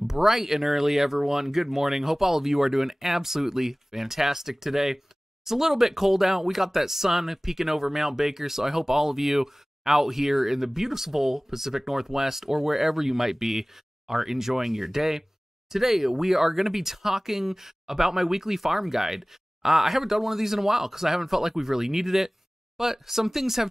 bright and early, everyone. Good morning. Hope all of you are doing absolutely fantastic today. It's a little bit cold out. We got that sun peeking over Mount Baker, so I hope all of you out here in the beautiful Pacific Northwest or wherever you might be are enjoying your day. Today, we are going to be talking about my weekly farm guide. Uh, I haven't done one of these in a while because I haven't felt like we've really needed it, but some things have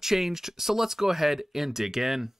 changed, so let's go ahead and dig in.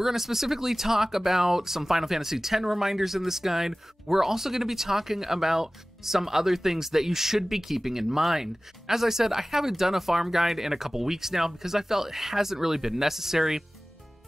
We're going to specifically talk about some Final Fantasy X reminders in this guide. We're also going to be talking about some other things that you should be keeping in mind. As I said, I haven't done a farm guide in a couple weeks now because I felt it hasn't really been necessary.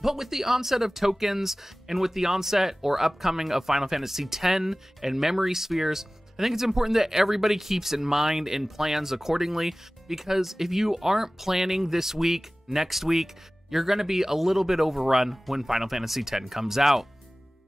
But with the onset of tokens and with the onset or upcoming of Final Fantasy X and Memory Spheres, I think it's important that everybody keeps in mind and plans accordingly because if you aren't planning this week, next week, you're going to be a little bit overrun when Final Fantasy X comes out.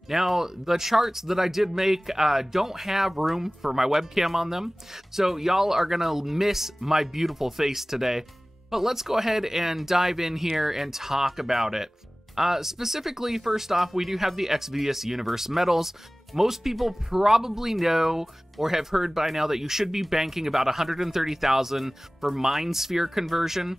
Now, the charts that I did make uh, don't have room for my webcam on them, so y'all are to miss my beautiful face today. But let's go ahead and dive in here and talk about it. Uh, specifically, first off, we do have the Exvius Universe medals, most people probably know or have heard by now that you should be banking about 130,000 for Mind Sphere conversion.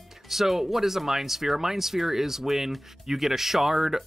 So, what is a Mind Sphere? A Mind Sphere is when you get a shard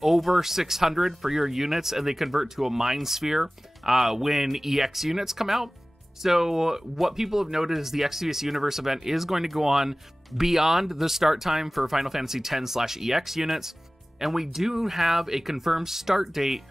over 600 for your units and they convert to a Mind Sphere uh, when EX units come out. So, what people have noted is the Exvius Universe event is going to go on beyond the start time for Final Fantasy X slash EX units. And we do have a confirmed start date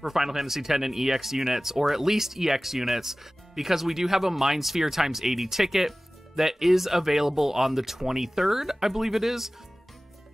for Final Fantasy X and EX units, or at least EX units, because we do have a Mind Sphere times 80 ticket that is available on the 23rd, I believe it is.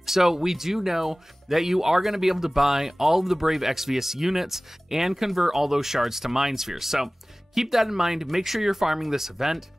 So we do know that you are going to be able to buy all of the Brave Exvius units and convert all those shards to Mind Spheres. So keep that in mind. Make sure you're farming this event.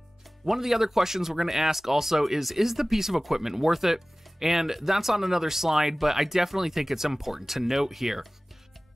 One of the other questions we're going to ask also is Is the piece of equipment worth it? And that's on another slide, but I definitely think it's important to note here.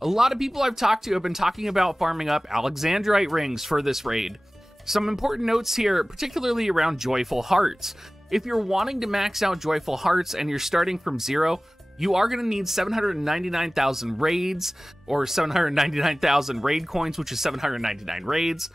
A lot of people I've talked to have been talking about farming up Alexandrite rings for this raid. Some important notes here, particularly around Joyful Hearts. If you're wanting to max out Joyful Hearts and you're starting from zero, you are going to need 799,000 raids or 799,000 raid coins, which is 799 raids.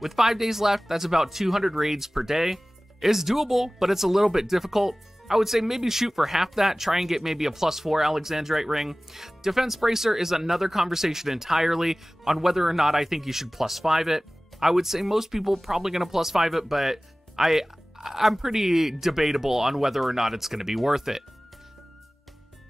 With five days left, that's about 200 raids per day. It's doable, but it's a little bit difficult. I would say maybe shoot for half that, try and get maybe a plus four Alexandrite ring. Defense Bracer is another conversation entirely on whether or not I think you should plus five it. I would say most people probably going to plus five it, but I I'm pretty debatable on whether or not it's going to be worth it.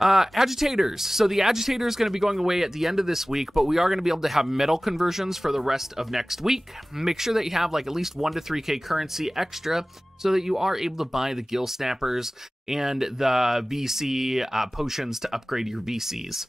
Uh, agitators. So the agitator is going to be going away at the end of this week, but we are going to be able to have medal conversions for the rest of next week. Make sure that you have like at least one to three k currency extra, so that you are able to buy the gil snappers and the VC uh, potions to upgrade your VCs.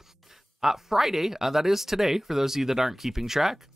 Uh, Friday, uh, that is today, for those of you that aren't keeping track.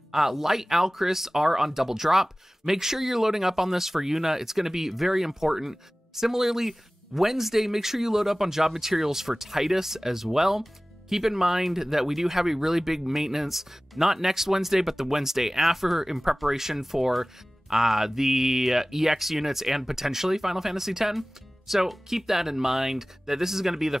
Uh, Light Alcryst are on double drop. Make sure you're loading up on this for Yuna. It's going to be very important. Similarly, Wednesday, make sure you load up on job materials for Tidus as well. Keep in mind that we do have a really big maintenance, not next Wednesday, but the Wednesday after, in preparation for uh, the uh, EX units and potentially Final Fantasy X. So keep that in mind that this is going to be the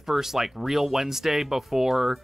first like real Wednesday before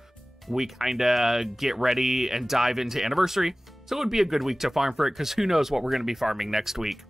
we kind of get ready and dive into anniversary. So it would be a good week to farm for it because who knows what we're going to be farming next week.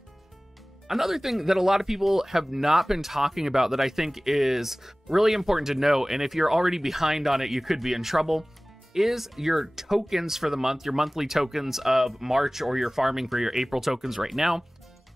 Another thing that a lot of people have not been talking about that I think is really important to know, and if you're already behind on it, you could be in trouble, is your tokens for the month, your monthly tokens of March, or your farming for your April tokens right now.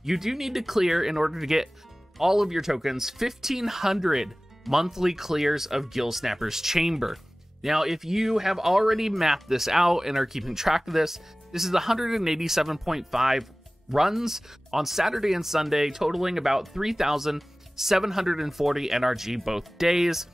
You do need to clear in order to get all of your tokens 1500 monthly clears of Gil Snapper's Chamber. Now, if you have already mapped this out and are keeping track of this, this is 187.5 runs on Saturday and Sunday, totaling about 3,740 NRG both days.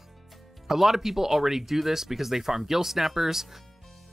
A lot of people already do this because they farm gil snappers.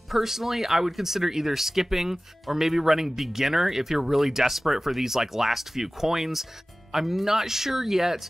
Personally, I would consider either skipping or maybe running beginner if you're really desperate for these like last few coins. I'm not sure yet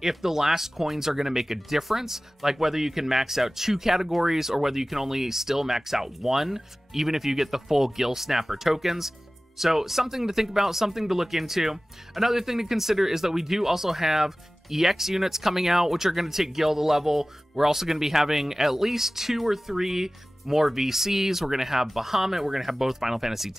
if the last coins are going to make a difference, like whether you can max out two categories or whether you can only still max out one, even if you get the full Gil Snapper tokens. So, something to think about, something to look into. Another thing to consider is that we do also have EX units coming out, which are going to take Guild level. We're also going to be having at least two or three more VCs. We're going to have Bahamut. We're going to have both Final Fantasy X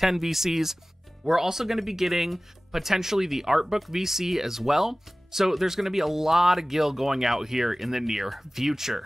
VCs. We're also going to be getting potentially the art book VC as well. So there's going to be a lot of Gil going out here in the near future.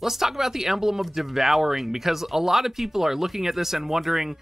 Let's talk about the Emblem of Devouring because a lot of people are looking at this and wondering,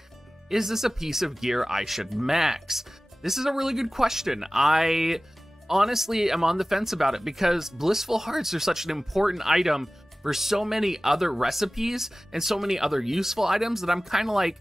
is this a piece of gear I should max? This is a really good question. I honestly am on the fence about it because Blissful Hearts are such an important item for so many other recipes and so many other useful items that I'm kind of like,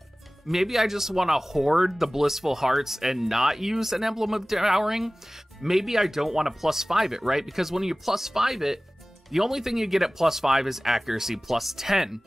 maybe I just want to hoard the Blissful Hearts and not use an Emblem of Devouring. Maybe I don't want to plus five it, right? Because when you plus five it, the only thing you get at plus five is accuracy plus 10.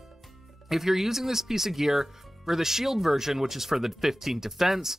If you're using this piece of gear for the shield version, which is for the 15 defense,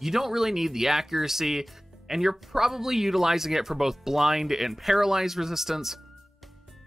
you don't really need the accuracy, and you're probably utilizing it for both blind and paralyzed resistance.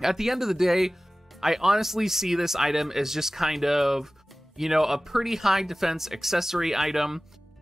At the end of the day, I honestly see this item as just kind of, you know, a pretty high defense accessory item.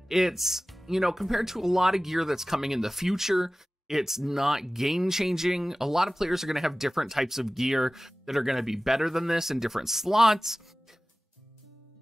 It's, you know, compared to a lot of gear that's coming in the future, it's not game changing. A lot of players are going to have different types of gear that are going to be better than this in different slots.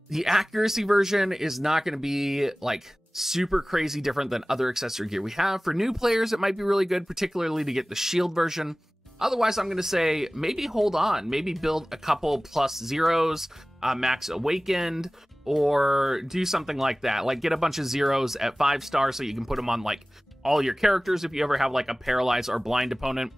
The accuracy version is not going to be like super crazy different than other accessory gear we have. For new players, it might be really good, particularly to get the shield version. Otherwise, I'm going to say maybe hold on, maybe build a couple plus zeros, uh, max awakened, or do something like that. Like get a bunch of zeros at five stars so you can put them on like all your characters if you ever have like a paralyzed or blind opponent.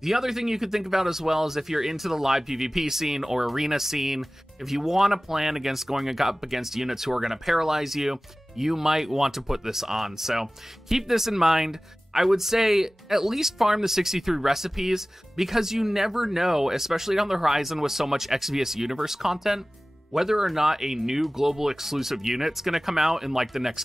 The other thing you could think about as well is if you're into the live PvP scene or arena scene, if you want to plan against going up against units who are going to paralyze you, you might want to put this on. So keep this in mind. I would say at least farm the 63 recipes because you never know, especially on the horizon with so much Exvius Universe content, whether or not a new global exclusive unit's going to come out in like the next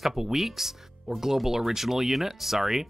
couple weeks or global original unit, sorry,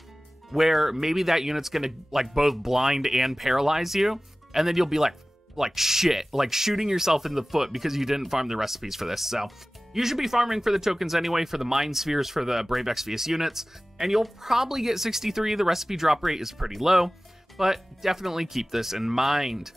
where maybe that unit's to like both blind and paralyze you and then you'll be like like shit, like shooting yourself in the foot because you didn't farm the recipes for this. So, you should be farming for the tokens anyway, for the Mind Spheres, for the Brave Exvius units, and you'll probably get 63. The recipe drop rate is pretty low, but definitely keep this in mind.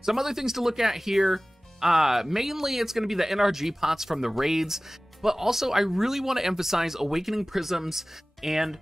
Some other things to look at here. Uh, mainly, it's going to be the NRG pots from the raids, but also I really want to emphasize Awakening Prisms and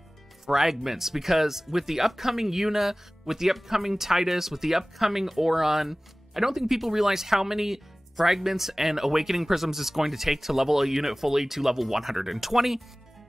fragments because with the upcoming Yuna, with the upcoming Tidus, with the upcoming Auron, I don't think people realize how many fragments and awakening prisms it's going to take to level a unit fully to level 120.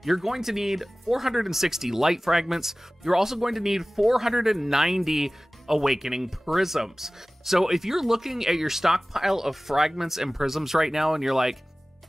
You're going to need 460 light fragments. You're also going to need 490 awakening prisms. So if you're looking at your stockpile of fragments and prisms right now and you're like,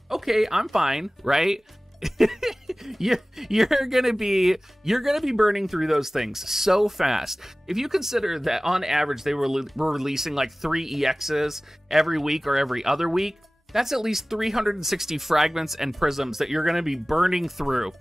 okay, I'm fine, right? you, you're gonna be you're gonna be burning through those things so fast. If you consider that on average they were, were releasing like three EXs every week or every other week, that's at least 360 fragments and prisms that you're gonna be burning through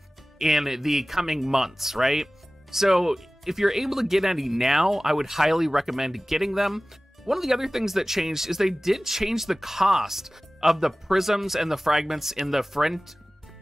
in the coming months, right? So if you're able to get any now, I would highly recommend getting them. One of the other things that changed is they did change the cost of the prisms and the fragments in the friend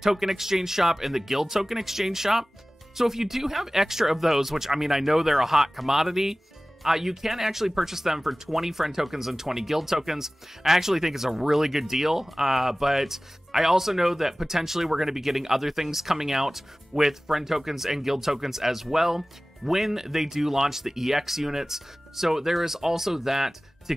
token exchange shop and the guild token exchange shop. So if you do have extra of those, which I mean, I know they're a hot commodity, uh, you can actually purchase them for 20 friend tokens and 20 guild tokens. I actually think it's a really good deal, uh, but I also know that potentially we're going to be getting other things coming out with friend tokens and guild tokens as well when they do launch the EX units. So there is also that to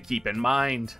keep in mind.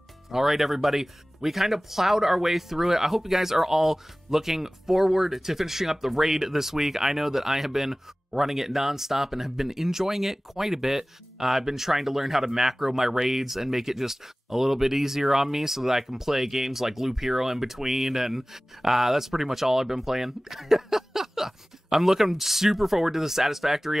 All right, everybody. We kind of plowed our way through it. I hope you guys are all looking forward to finishing up the raid this week. I know that I have been running it nonstop and have been enjoying it quite a bit. Uh, I've been trying to learn how to macro my raids and make it just a little bit easier on me so that I can play games like Loop Hero in between. And uh, that's pretty much all I've been playing. I'm looking super forward to the Satisfactory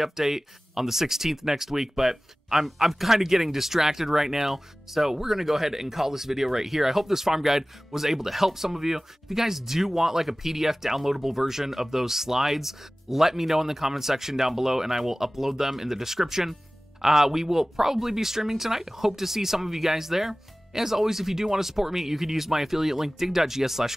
update on the 16th next week, but I'm I'm kind of getting distracted right now. So we're gonna go ahead and call this video right here. I hope this farm guide was able to help some of you. If you guys do want like a PDF downloadable version of those slides, let me know in the comment section down below and I will upload them in the description. Uh, we will probably be streaming tonight. Hope to see some of you guys there. As always, if you do want to support me, you could use my affiliate link dig.gs slash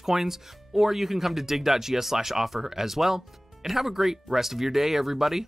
coins, or you can come to dig.gs slash offer as well. and have a great rest of your day, everybody.